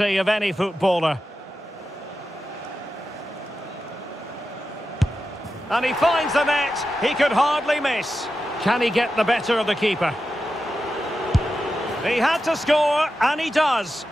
quality of any footballer. And he finds the net. He could hardly miss. Can he get the better of the keeper? He had to score, and he does.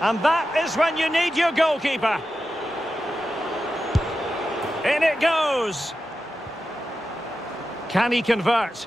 And that is when you need your goalkeeper. In it goes. Can he convert?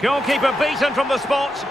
Goalkeeper beaten from the spot.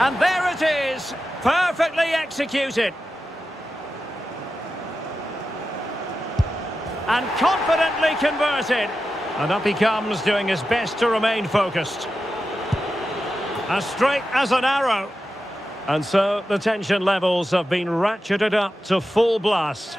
And there it is, perfectly executed. And confidently converted. And up he comes, doing his best to remain focused. As straight as an arrow. And so the tension levels have been ratcheted up to full blast.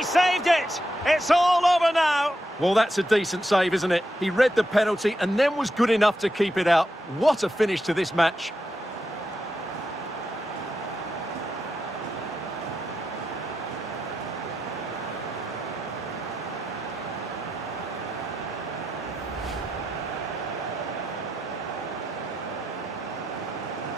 He saved it! It's all over now! Well, that's a decent save, isn't it? He read the penalty and then was good enough to keep it out. What a finish to this match.